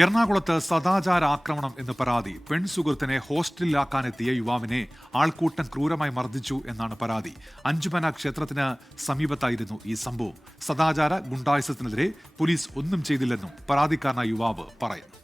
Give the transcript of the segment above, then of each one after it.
എറണാകുളത്ത് സദാചാര ആക്രമണം എന്ന് പരാതി പെൺസുഹൃത്തിനെ ഹോസ്റ്റലിലാക്കാനെത്തിയ യുവാവിനെ ആൾക്കൂട്ടം ക്രൂരമായി മർദ്ദിച്ചു എന്നാണ് പരാതി. അഞ്ചുമന ക്ഷേത്രത്തിന് സമീപത്തായിരുന്നു ഈ സംഭവം. സദാചാര ഗുണ്ടായുസത്തിനെതിരെ പോലീസ് ഒന്നും ചെയ്തില്ലെന്നും പരാതിക്കാരനായ യുവാവ് പറയുന്നു.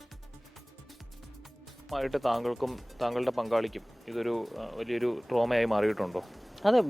ആയിട്ട് താങ്കൾക്കും താങ്കളുടെ പങ്കാളിക്കും ഇതൊരു വലിയൊരു ട്രോമയായി മാറിയിട്ടുണ്ടോ? അതെ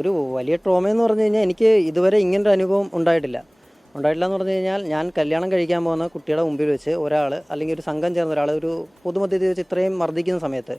ഒരു വലിയ ട്രോമ എന്ന് പറഞ്ഞു കഴിഞ്ഞാൽ എനിക്ക് ഇതുവരെ ഇങ്ങനൊരു അനുഭവം ഉണ്ടായിട്ടില്ല. ഉണ്ടായിട്ടില്ല എന്ന് പറഞ്ഞു കഴിഞ്ഞാൽ ഞാൻ കല്യാണം കഴിക്കാൻ പോകുന്ന കുട്ടിയുടെ മുമ്പിൽ വെച്ച് ഒരാൾ അല്ലെങ്കിൽ ഒരു സംഘം ചേർന്ന ഒരാൾ ഒരു പൊതുമധ്യത്തിൽ വെച്ച് ഇത്രയും മർദ്ദിക്കുന്ന സമയത്ത്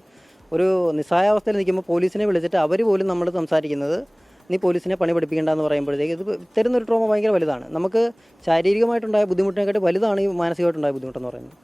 ഒരു നിസ്സായാവസ്ഥയിൽ നിൽക്കുമ്പോൾ പോലീസിനെ വിളിച്ചിട്ട് അവർ പോലും നമ്മൾ സംസാരിക്കുന്നത് നീ പോലീസിനെ പണി പഠിപ്പിക്കേണ്ടെന്ന് പറയുമ്പോഴത്തേക്ക് ഇത് തരുന്നൊരു ട്രോമ ഭയങ്കര വലുതാണ്. നമുക്ക് ശാരീരികമായിട്ടുണ്ടായ ബുദ്ധിമുട്ടിനെക്കാട്ടി വലുതാണ് ഈ മാനസികമായിട്ടുണ്ടായ ബുദ്ധിമുട്ടെന്ന് പറയുന്നത്.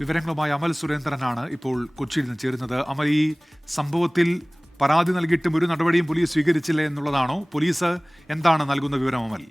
വിവരങ്ങളുമായി അമൽ സുരേന്ദ്രനാണ് ഇപ്പോൾ കൊച്ചിയിൽ നിന്ന് ചേരുന്നത്. അമൽ ഈ സംഭവത്തിൽ പരാതി നൽകിയിട്ടും ഒരു നടപടിയും പോലീസ് സ്വീകരിച്ചില്ല എന്നുള്ളതാണോ? പോലീസ് എന്താണ് നൽകുന്ന വിവരം അമൽ?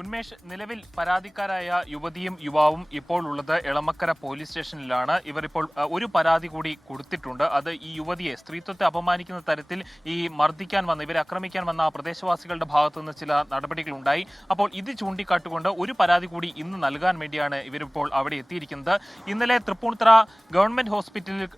ഉന്മേഷ് നിലവിൽ പരാതിക്കാരായ യുവതിയും യുവാവും ഇപ്പോൾ ഉള്ളത് എളമക്കര പോലീസ് സ്റ്റേഷനിലാണ്. ഇവർ ഇപ്പോൾ ഒരു പരാതി കൂടി കൊടുത്തിട്ടുണ്ട്. അത് ഈ യുവതിയെ സ്ത്രീത്വത്തെ അപമാനിക്കുന്ന തരത്തിൽ ഈ മർദ്ദിക്കാൻ വന്ന ഇവരെ ആക്രമിക്കാൻ വന്ന പ്രദേശവാസികളുടെ ഭാഗത്തു നിന്ന് ചില നടപടികൾ ഉണ്ടായി അപ്പോൾ ഇത് ചൂണ്ടിക്കാട്ടുകൊണ്ട് ഒരു പരാതി കൂടി ഇന്ന് നൽകാൻ വേണ്ടിയാണ് ഇവരിപ്പോൾ അവിടെ എത്തിയിരിക്കുന്നത്. ഇന്നലെ തൃപ്പൂണിത്തറ ഗവൺമെന്റ് ഹോസ്പിറ്റലിൽ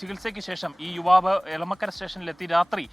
ചികിത്സയ്ക്ക് ശേഷം ഈ യുവാവ് എളമക്കര സ്റ്റേഷനിലെത്തി. രാത്രി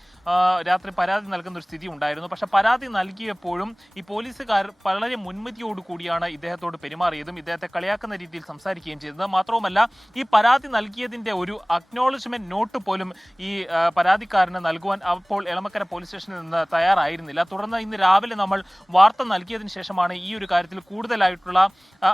രാത്രി പരാതി നൽകുന്ന ഒരു സ്ഥിതി ഉണ്ടായിരുന്നു. പക്ഷെ പരാതി നൽകിയപ്പോഴും ഈ പോലീസുകാർ വളരെ മുൻമതിയോടുകൂടിയാണ് ഇദ്ദേഹത്തോട് പെരുമാറിയതും ഇദ്ദേഹത്തെ കളിയാക്കുന്ന രീതിയിൽ സംസാരിക്കുകയും ചെയ്തത്. മാത്രവുമല്ല ഈ പരാതി നൽകിയതിന്റെ ഒരു അക്നോളജ്മെന്റ് നോട്ട് പോലും ഈ പരാതിക്കാരന് നൽകുവാൻ അപ്പോൾ എളമക്കര പോലീസ് സ്റ്റേഷനിൽ നിന്ന് തയ്യാറായിരുന്നില്ല. തുടർന്ന് ഇന്ന് രാവിലെ നമ്മൾ വാർത്ത നൽകിയതിനു ശേഷമാണ് ഈ ഒരു കാര്യത്തിൽ കൂടുതലായിട്ടുള്ള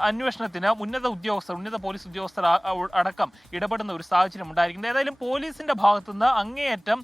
അന്വേഷണത്തിന് ഉന്നത ഉദ്യോഗസ്ഥർ ഉന്നത പോലീസ് ഉദ്യോഗസ്ഥർ അടക്കം ഇടപെടുന്ന ഒരു സാഹചര്യം ഉണ്ടായിരിക്കുന്നത്. ഏതായാലും പോലീസിന്റെ ഭാഗത്തുനിന്ന് അങ്ങേയറ്റം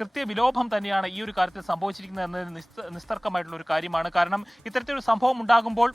കൃത്യ വിലോഭം തന്നെയാണ് ഈ ഒരു കാര്യത്തിൽ സംഭവിച്ചിരിക്കുന്നത് എന്നത് നിസ്ത- നിസ്തർക്കമായിട്ടുള്ള ഒരു കാര്യമാണ്. കാരണം ഇത്തരത്തിലൊരു സംഭവം ഉണ്ടാകുമ്പോൾ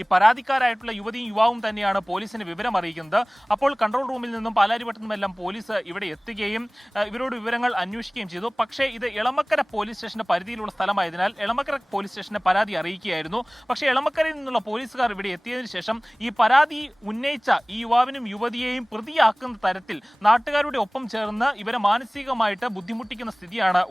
ഈ പരാതിക്കാരായിട്ടുള്ള യുവതിയും യുവാവും തന്നെയാണ് പോലീസിന് വിവരം അറിയിക്കുന്നത്. അപ്പോൾ കൺട്രോൾ റൂമിൽ നിന്നും പാലാരിവട്ടത്തു നിന്നുമെല്ലാം പോലീസ് ഇവിടെ എത്തുകയും ഇവരോട് വിവരങ്ങൾ അന്വേഷിക്കുകയും ചെയ്തു. പക്ഷേ ഇത് എളമക്കര പോലീസ് സ്റ്റേഷന്റെ പരിധിയിലുള്ള സ്ഥലമായതിനാൽ എളമക്കര പോലീസ് സ്റ്റേഷന്റെ പരാതി അറിയിക്കുകയായിരുന്നു. പക്ഷേ എളമക്കരയിൽ നിന്നുള്ള പോലീസുകാർ ഇവിടെ എത്തിയതിനു ശേഷം ഈ പരാതി ഉന്നയിച്ച ഈ യുവാവിനും യുവതിയെയും പ്രതിയാക്കുന്ന തരത്തിൽ നാട്ടുകാരുടെ ഒപ്പം ചേർന്ന് ഇവരെ മാനസികമായിട്ട് ബുദ്ധിമുട്ടിക്കുന്ന സ്ഥിതിയാണ്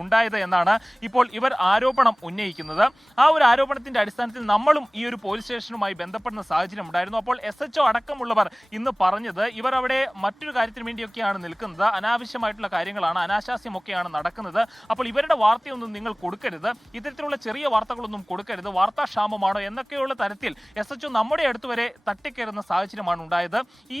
ഉണ്ടായത് എന്നാണ് ഇപ്പോൾ ഇവർ ആരോപണം ഉന്നയിക്കുന്നത്. ആ ഒരു ആരോപണത്തിന്റെ അടിസ്ഥാനത്തിൽ നമ്മളും ഈ ഒരു പോലീസ് സ്റ്റേഷനുമായി ബന്ധപ്പെടുന്ന സാഹചര്യം ഉണ്ടായിരുന്നു. അപ്പോൾ എസ് എച്ച് അടക്കമുള്ളവർ ഇന്ന് പറഞ്ഞത് ഇവർ അവിടെ മറ്റൊരു കാര്യത്തിന് വേണ്ടിയൊക്കെയാണ് നിൽക്കുന്നത്. അനാവശ്യമായിട്ടുള്ള കാര്യങ്ങളാണ് അനാശാസ്യമൊക്കെയാണ് നടക്കുന്നത്. അപ്പോൾ ഇവരുടെ വാർത്തയൊന്നും നിങ്ങൾ കൊടുക്കരുത്. ഇത്തരത്തിലുള്ള ചെറിയ വാർത്തകളൊന്നും കൊടുക്കരുത്. വാർത്താക്ഷാമമാണോ എന്നൊക്കെയുള്ള തരത്തിൽ എസ് എച്ച് നമ്മുടെ അടുത്ത് വരെ തട്ടിക്കയറുന്ന സാഹചര്യമാണ് ഉണ്ടായത്. ഈ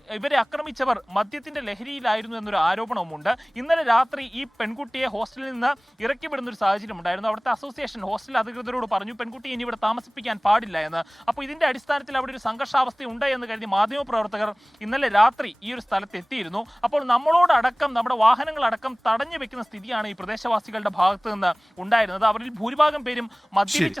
ഇവരെ ആക്രമിച്ചവർ മദ്യത്തിന്റെ ലഹരിയിലായിരുന്നു എന്നൊരു ആരോപണവുമുണ്ട്. ഇന്നലെ രാത്രി ഈ പെൺകുട്ടിയെ ഹോസ്റ്റലിൽ നിന്ന് ഇറക്കി വിടുന്ന ഒരു സാഹചര്യം ഉണ്ടായിരുന്നു. അവിടുത്തെ അസോസിയേഷൻ ഹോസ്റ്റൽ അധികൃതരോട് പറഞ്ഞു പെൺകുട്ടിയെ ഇനി ഇവിടെ താമസിപ്പിക്കാൻ പാടില്ല എന്ന്. അപ്പോൾ ഇതിന്റെ അടിസ്ഥാനത്തിൽ അവിടെ ഒരു സംഘർഷാവസ്ഥ ഉണ്ട് എന്ന് കരുതി മാധ്യമപ്രവർത്തകർ ഇന്നലെ രാത്രി ഈ ഒരു സ്ഥലത്ത് എത്തിയിരുന്നു. അപ്പോൾ നമ്മളോടക്കം നമ്മുടെ വാഹനങ്ങളടക്കം തടഞ്ഞു വെക്കുന്ന സ്ഥിതിയാണ് ഈ പ്രദേശവാസികളുടെ ഭാഗത്ത് നിന്ന് ഉണ്ടായിരുന്നത്. അവരിൽ ഭൂരിഭാഗം പേരും മദ്യപിച്ച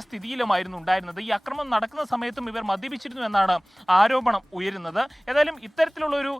സ്ഥിതിയിലുമായിരുന്നു ഉണ്ടായിരുന്നത്. ഈ അക്രമം നടക്കുന്ന സമയത്തും ഇവർ മദ്യപിച്ചിരുന്നു എന്നാണ് ആരോപണം ഉയരുന്നത്. ഏതായാലും ഇത്തരത്തിലുള്ള ഒരു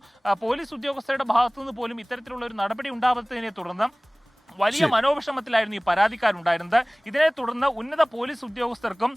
പോലീസ് ഉദ്യോഗസ്ഥരുടെ ഭാഗത്തുനിന്ന് പോലും ഇത്തരത്തിലുള്ള ഒരു നടപടി ഉണ്ടാവാത്തതിനെ തുടർന്ന് വലിയ. മനോവിഷമത്തിലായിരുന്നു ഈ പരാതിക്കാരുണ്ടായിരുന്നത്. ഇതിനെ തുടർന്ന് ഉന്നത പോലീസ് ഉദ്യോഗസ്ഥർക്കും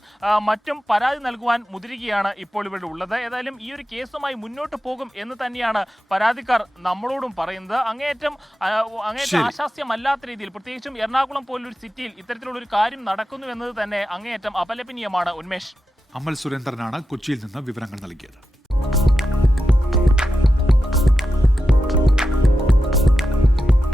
മറ്റും പരാതി നൽകുവാൻ മുതിരുകയാണ് ഇപ്പോൾ ഇവിടെ ഉള്ളത്. ഏതായാലും ഈ ഒരു കേസുമായി മുന്നോട്ട് പോകും എന്ന് തന്നെയാണ് പരാതിക്കാർ നമ്മളോടും പറയുന്നത്. അങ്ങേയറ്റം അങ്ങേറ്റം അങ്ങേയറ്റം ആശാസ്യമല്ലാത്ത രീതിയിൽ പ്രത്യേകിച്ചും എറണാകുളം പോലൊരു സിറ്റിയിൽ ഇത്തരത്തിലുള്ള ഒരു കാര്യം നടക്കുന്നു എന്നത് തന്നെ അങ്ങേയറ്റം അപലപനീയമാണ്. ഉന്മേഷ്. അമൽ സുരേന്ദ്രനാണ് കൊച്ചിയിൽ നിന്ന് വിവരങ്ങൾ നൽകിയത്.